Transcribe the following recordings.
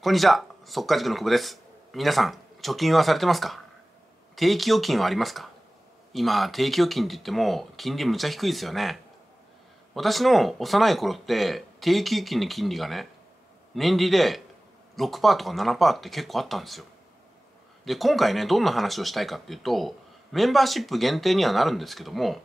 こんにちは。速稼塾の久保です。皆さん貯金はされてますか？定期預金はありますか？今定期預金って言っても金利むちゃ低いですよね。私の幼い頃って定期預金の金利がね年利で6%とか7%って結構あったんですよ。で今回ねどんな話をしたいかっていうとメンバーシップ限定にはなるんですけども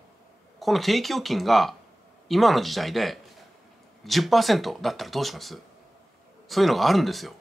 この定期預金が今の時代で10%だったらどうします？そういうのがあるんですよ、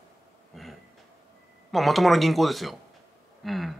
まあまともな銀行ですよ。うん。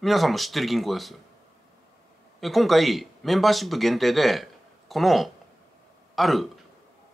皆さんも知ってる銀行ですえ今回メンバーシップ限定でこのある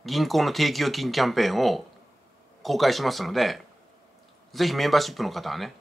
銀行の定期預金キャンペーンを公開しますのでぜひメンバーシップの方はね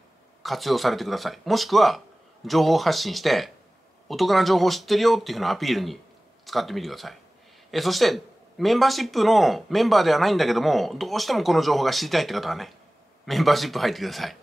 活用されてください。もしくは情報発信してお得な情報知ってるよっていうふうなアピールに使ってみてください。えそしてメンバーシップのメンバーではないんだけどもどうしてもこの情報が知りたいって方はねメンバーシップ入ってください。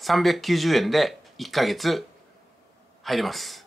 390円で1ヶ月入れます。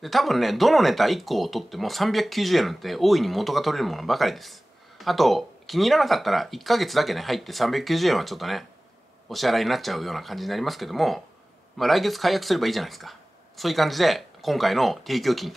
で多分ねどのネタ1個を取っても390円なんて大いに元が取れるものばかりです。あと気に入らなかったら1ヶ月だけね入って390円はちょっとねお支払いになっちゃうような感じになりますけどもまあ来月解約すればいいじゃないですか。そういう感じで今回の提供金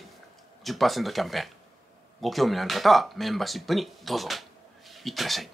10%キャンペーンご興味のある方はメンバーシップにどうぞ。いってらっしゃい。